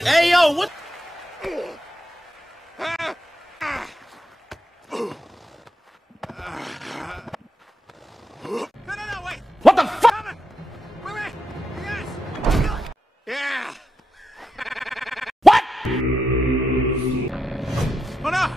Hey, yo, what? What the fuck? Yeah. What? Oh no,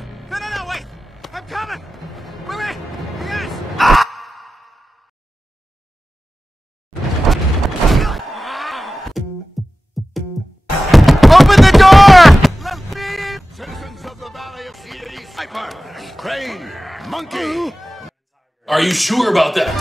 Sea, Viper! Crane! Monkey! Are you sure about that?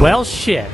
Well, shit.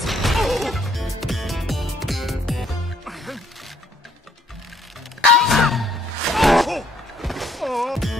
Oh.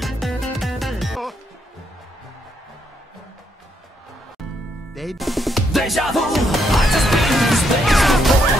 Deja vu, I just been in this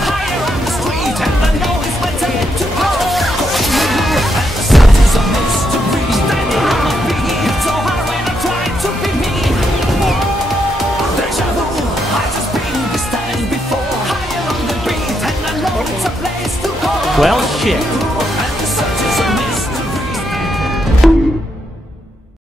Higher on the street and I know it's my time to go. And the sound is a mystery. Standing on my feet So hard when I try to be me. Deja vu, I just been this time before. Higher on the beat and I know it's a place to go. Well, shit.